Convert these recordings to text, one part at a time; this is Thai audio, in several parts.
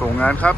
ส่งงานครับ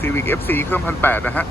Civic FC เครื่องพันแปดนะฮะ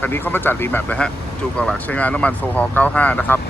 คันนี้เขามาจัดรีแมปนะฮะ จูกลองหลักใช้งานน้ำมันโซฮอล95 นะครับ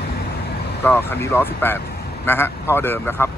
ก็คันนี้ล้อ 18 นะฮะท่อเดิมนะครับ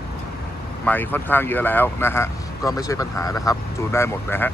ไม่ค่อนข้างเยอะแล้วนะฮะ ก็ไม่ใช่ปัญหานะครับ จูนได้หมดนะฮะ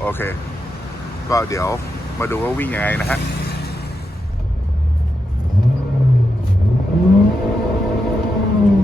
โอเค ก็เดี๋ยวมาดูว่าวิ่งยังไงนะฮะ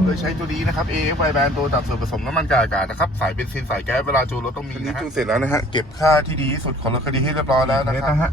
โดย ใช้ตัวนี้นะครับ AFI แบรนด์ตัวดับส่วนผสมน้ำมันกับอากาศนะครับ สายเบนซินสายแก๊สเวลาจูนรถต้องมีนะฮะจูนเสร็จแล้วนะฮะ เก็บค่าที่ดีที่สุดของรถคันนี้ให้เรียบร้อยแล้วนะครับฮะ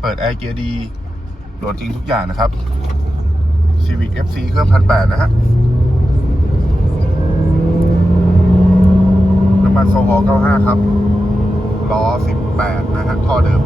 เปิดแอร์เกียร์ดีโหลดจริงทุกอย่างนะครับ Civic FC เครื่องพันแปดนะฮะน้ำมันโซฮอล์95 ครับล้อ18 นะฮะท่อเดิม